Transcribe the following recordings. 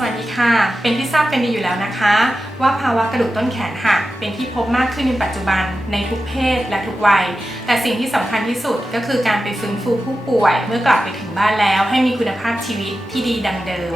สวัสดีค่ะ เป็นที่ทราบกันดีอยู่แล้วนะคะ ว่าภาวะกระดูกต้นแขนหักเป็นที่พบมากขึ้นในปัจจุบันในทุกเพศและทุกวัย แต่สิ่งที่สำคัญที่สุดก็คือการไปฟื้นฟูผู้ป่วย เมื่อกลับไปถึงบ้านแล้ว ให้มีคุณภาพชีวิตที่ดีดังเดิม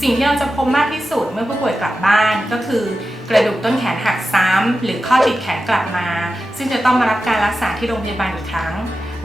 สิ่งที่เราจะพบมากที่สุดเมื่อผู้ป่วยกลับบ้านก็คือกระดูกต้นแขนหักซ้ำหรือข้อติดแขนกลับมา ซึ่งจะต้องมารับการรักษาที่โรงพยาบาลอีกครั้ง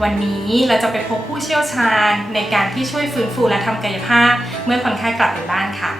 วันนี้เราจะไปพบผู้เชี่ยวชาญในการที่ช่วยฟื้นฟูและทำกายภาพ เมื่อคนไข้กลับไปบ้านค่ะ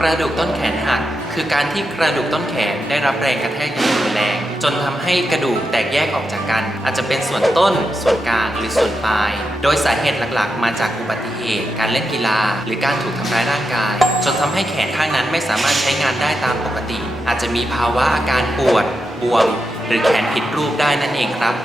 กระดูกต้นแขนหักคือการที่กระดูกต้นแขนได้รับแรงกระแทกอย่างรุนแรง จนทำให้กระดูกแตกแยกออกจากกัน อาจจะเป็นส่วนต้น ส่วนกลางหรือส่วนปลาย โดยสาเหตุหลักๆ มาจากอุบัติเหตุ การเล่นกีฬา หรือการถูกทำร้ายร่างกาย จนทำให้แขนข้างนั้นไม่สามารถใช้งานได้ตามปกติ อาจจะมีภาวะอาการปวด บวม หรือแขนผิดรูปได้นั่นเองครับ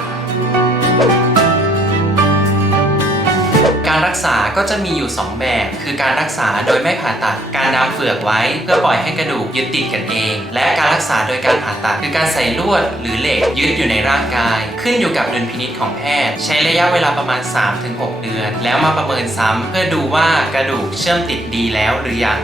การรักษาก็จะมีอยู่ 2 แบบ คือการรักษาโดยไม่ผ่าตัด การดามเฟือกไว้ เพื่อปล่อยให้กระดูกยึดติดกันเอง และการรักษาโดยการผ่าตัด คือการใส่ลวดหรือเหล็กยึดอยู่ในร่างกาย ขึ้นอยู่กับดุลพินิจของแพทย์ ใช้ระยะเวลาประมาณ 3-6 เดือน แล้วมาประเมินซ้ำเพื่อดูว่ากระดูกเชื่อมติดดีแล้วหรือยัง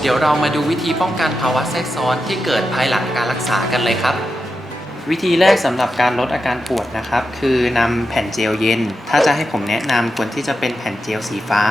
เดี๋ยวเรามาดูวิธีป้องกันภาวะแทรกซ้อนที่เกิดภายหลังการรักษากันเลยครับ วิธีแรกสำหรับการลดอาการปวดนะครับ คือนำแผ่นเจลเย็น ถ้าจะให้ผมแนะนำควรที่จะเป็นแผ่นเจลสีฟ้า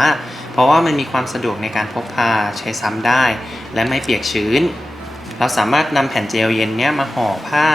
เพราะว่ามันมีความสะดวกในการพกพาใช้ซ้ำได้ และไม่เปียกชื้น เราสามารถนำแผ่นเจลเย็นเนี้ยมาห่อผ้า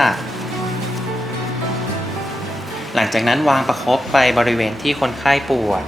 หลังจากนั้นวางประคบไปบริเวณที่คนไข้ปวด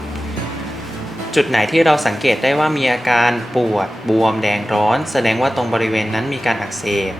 จุดไหนที่เราสังเกตได้ว่ามีอาการปวด บวมแดงร้อน แสดงว่าตรงบริเวณนั้นมีการอักเสบ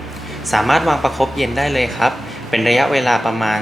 สามารถวางประคบเย็นได้เลยครับ เป็นระยะเวลาประมาณ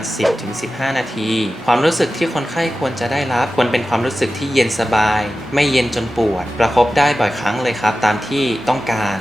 10-15 นาที ความรู้สึกที่คนไข้ควรจะได้รับควรเป็นความรู้สึกที่เย็นสบาย ไม่เย็นจนปวด ประคบได้บ่อยครั้งเลยครับ ตามที่ต้องการ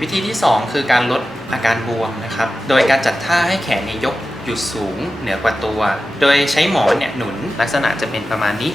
วิธีที่ 2 คือการลดอาการบวมนะครับ โดยการจัดท่าให้แขนเนยยกอยู่สูงเหนือกว่าตัว โดยใช้หมอนเนี่ยหนุนลักษณะจะเป็นประมาณนี้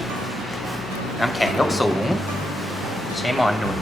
น้ำแขนยกสูง ใช้หมอนหนุน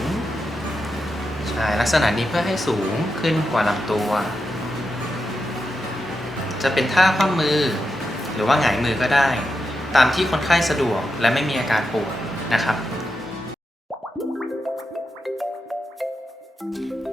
ใช่ลักษณะนี้เพื่อให้สูงขึ้นกว่าลำตัว จะเป็นท่าคว่ำมือ หรือว่าหงายมือก็ได้ ตามที่คนไข้สะดวกและไม่มีอาการปวดนะครับ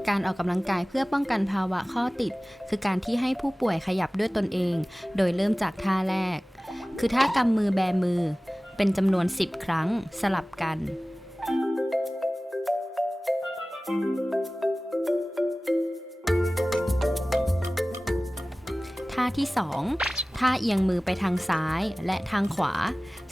การออกกำลังกายเพื่อป้องกันภาวะข้อติด คือการที่ให้ผู้ป่วยขยับด้วยตนเอง โดยเริ่มจากท่าแรก คือท่ากำมือแบมือ เป็นจำนวน 10 ครั้งสลับกัน ท่าที่ 2 ท่าเอียงมือไปทางซ้ายและทางขวา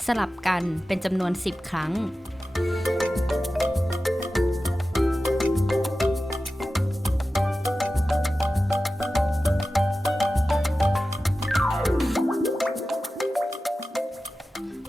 สลับกันเป็นจำนวน 10 ครั้ง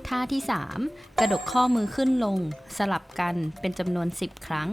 ท่าที่ 3 กระดกข้อมือขึ้นลง สลับกันเป็นจำนวน 10 ครั้ง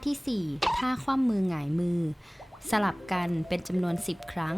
ท่าที่ 4 ท่าคว่ำมือหงายมือ สลับกันเป็นจำนวน 10 ครั้ง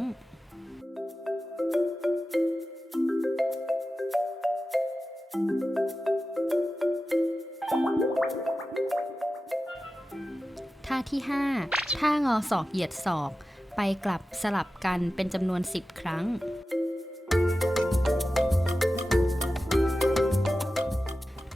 ท่าที่ 5 ท่างอศอกเหยียดศอก ไปกลับสลับกันเป็นจำนวน 10 ครั้ง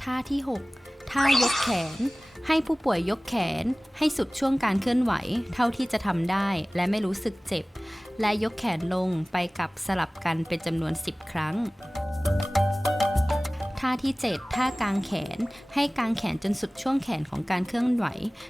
ท่าที่ 6 ท่ายกแขน ให้ผู้ป่วยยกแขน ให้สุดช่วงการเคลื่อนไหว เท่าที่จะทำได้และไม่รู้สึกเจ็บ และยกแขนลงไปกับสลับกันเป็นจำนวน 10 ครั้งท่าที่ 7 ท่ากางแขน ให้กางแขนจนสุดช่วงแขนของการเคลื่อนไหว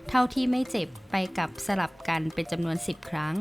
เท่าที่ไม่เจ็บไปกับสลับกันเป็นจำนวน 10 ครั้ง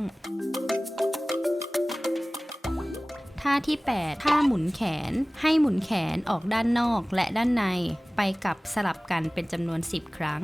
ท่าที่ 8 ท่าหมุนแขน ให้หมุนแขนออกด้านนอกและด้านใน ไปกับสลับกันเป็นจำนวน 10 ครั้ง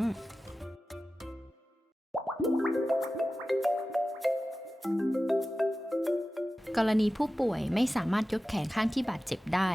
กรณีผู้ป่วยไม่สามารถยกแขนข้างที่บาดเจ็บได้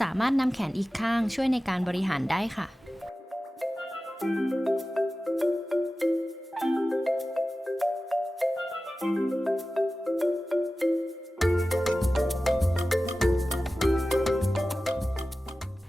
สามารถนำแขนอีกข้างช่วยในการบริหารได้ค่ะ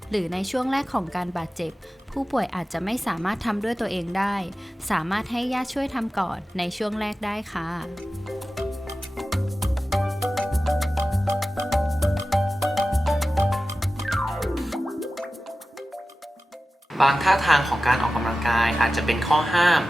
หรือในช่วงแรกของการบาดเจ็บ ผู้ป่วยอาจจะไม่สามารถทำด้วยตัวเองได้ สามารถให้ญาติช่วยทำก่อนในช่วงแรกได้ค่ะบางท่าทางของการออกกำลังกายอาจจะเป็นข้อห้าม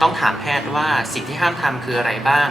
ต้องถามแพทย์ว่าสิ่งที่ห้ามทำคืออะไรบ้าง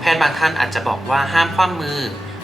แพทย์บางท่านอาจจะบอกว่าห้ามคว่ำมือ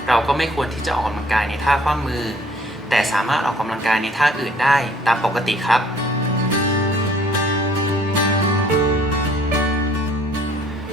เราก็ไม่ควรที่จะออกกำลังกายในท่าคว่ำมือ แต่สามารถออกกำลังกายในท่าอื่นได้ตามปกติครับ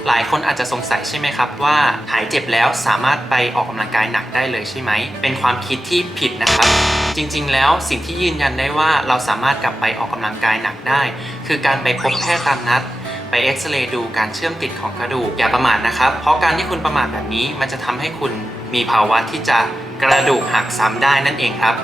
หลายคนอาจจะสงสัยใช่ไหมครับว่าหายเจ็บแล้วสามารถไปออกกำลังกายหนักได้เลยใช่ไหม เป็นความคิดที่ผิดนะครับ จริงๆ แล้วสิ่งที่ยืนยันได้ว่าเราสามารถกลับไปออกกำลังกายหนักได้ คือการไปพบแพทย์ตามนัดไปเอ็กซเรย์ดูการเชื่อมติดของกระดูกอย่าประมาทนะครับ เพราะการที่คุณประมาทแบบนี้มันจะทำให้คุณมีภาวะที่จะ กระดูกหักซ้ำได้นั่นเองครับ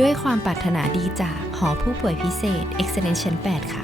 ด้วยความปรารถนาดีจากหอผู้ป่วยพิเศษ Excellence ชั้น8ค่ะ